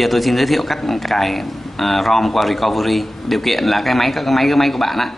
giờ tôi xin giới thiệu cách cài uh, à, ROM qua recovery. Điều kiện là cái máy các cái máy cái máy của bạn á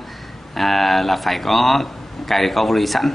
à, là phải có cài recovery sẵn.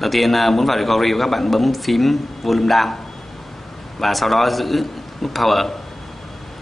Đầu tiên uh, muốn vào recovery các bạn bấm phím volume down và sau đó giữ nút power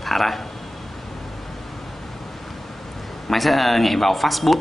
thả ra. Máy sẽ à, nhảy vào fast boot.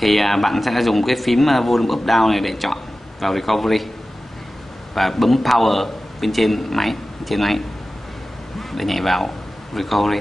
Thì uh, bạn sẽ dùng cái phím volume up down này để chọn vào recovery và bấm power bên trên máy trên máy để nhảy vào. Recovery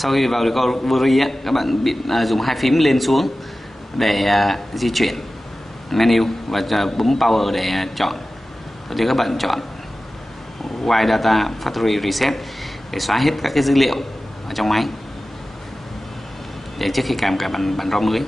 sau khi vào recovery á, các bạn bị à, dùng hai phím lên xuống để à, di chuyển menu và à, bấm power để à, chọn. Đầu tiên các bạn chọn Wide Data Factory Reset để xóa hết các cái dữ liệu ở trong máy. Để trước khi cài cả bản bản ROM mới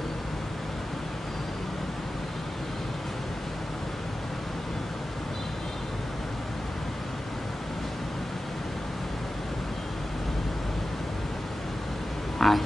Rồi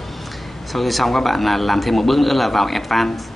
sau khi xong các bạn là làm thêm một bước nữa là vào Advanced.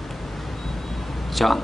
Chọn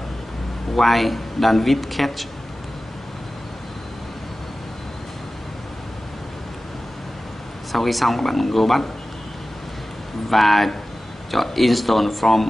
Wide Danvit Catch. Sau khi xong, các bạn go back và chọn install from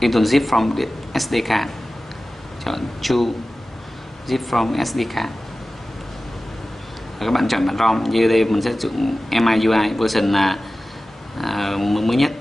install zip from the SDK chọn choose zip from SDK và các bạn chọn bản ROM. Như đây mình sẽ dùng MIUI version là à, mới nhất.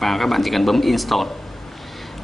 Và các bạn chỉ cần bấm install.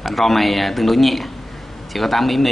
Bản ROM này à, tương đối nhẹ chỉ có 8 MB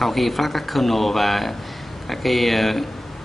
sau khi phát các kernel và các cái ờ,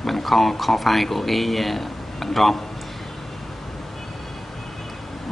bản kho kho file của cái ờ, bản ROM.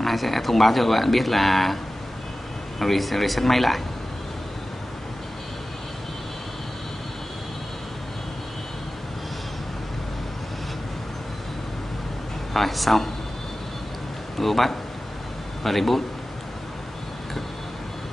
Nó sẽ thông báo cho các bạn biết là reset máy lại. Rồi xong. Go back và reboot.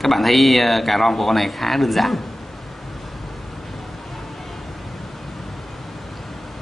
Các bạn thấy ờ, cả ROM của con này khá đơn giản.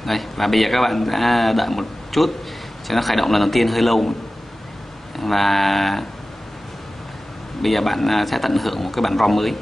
Đây, và bây giờ các bạn đã đợi một chút, cho nó khởi động lần đầu tiên hơi lâu. Và bây giờ bạn à, sẽ tận hưởng một cái bản ROM mới.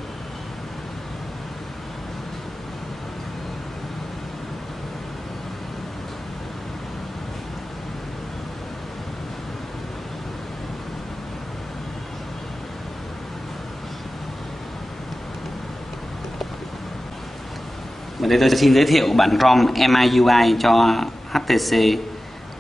Và đây tôi xin giới thiệu bản ROM MIUI cho HTC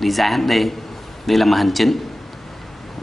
Design HD. Đây là màn hình chính.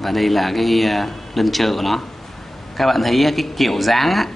Và đây là cái ờ, launcher của nó. Các bạn thấy ờ, cái kiểu dáng á,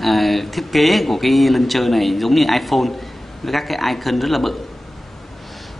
à, thiết kế của cái launcher này giống như iPhone với các cái icon rất là bự.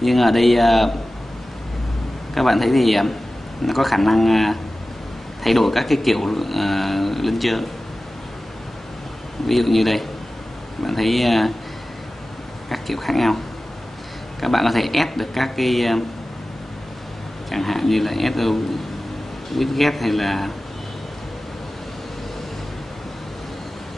Nhưng ở đây à, các bạn thấy thì nó có khả năng à, thay đổi các cái kiểu à, launcher. Ví dụ như đây. Bạn thấy à, kiểu khác nhau. Các bạn có thể ép được các cái ờ, chẳng hạn như là SO widget hay là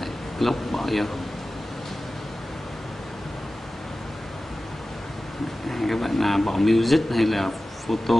Đấy, bỏ vô. Các bạn là bỏ music hay là photo.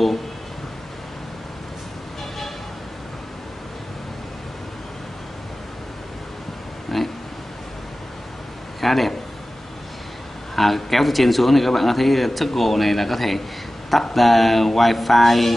Đấy. khá đẹp à, kéo từ trên xuống thì các bạn có thấy toggle này là có thể tắt uh, wifi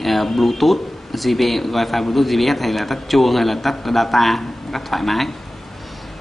uh, bluetooth GPS, wifi bluetooth GPS hay là tắt chuông hay là tắt data rất thoải mái.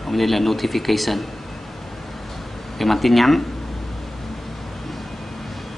Còn đây là notification. Về mặt tin nhắn.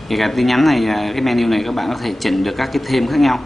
Kể cả tin nhắn này à, cái menu này các bạn có thể chỉnh được các cái thêm khác nhau.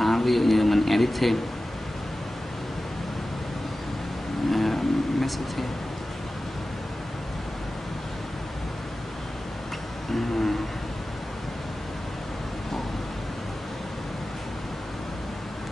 À, ví dụ như mình edit thêm. Uh, message thêm.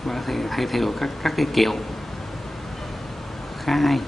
và thầy hay thay đổi các các cái kiểu khá hay.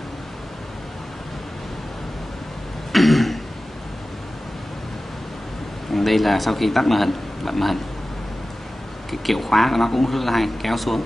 Đây là sau khi tắt màn hình bật màn hình. Cái kiểu khóa của nó cũng rất là hay kéo xuống.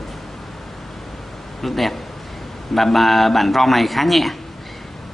Rất đẹp. Và mà bản ROM này khá nhẹ.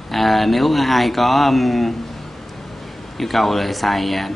À, nếu ai có um, yêu cầu để xài uh,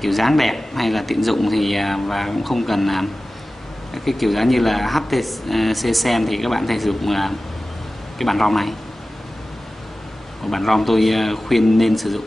kiểu dáng đẹp hay là tiện dụng thì uh, và cũng không cần uh, cái kiểu giá như là HTC Sen thì các bạn thể sử dụng à, cái bản ROM này. Một bản ROM tôi à, khuyên nên sử dụng.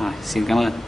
Rồi, xin cảm ơn.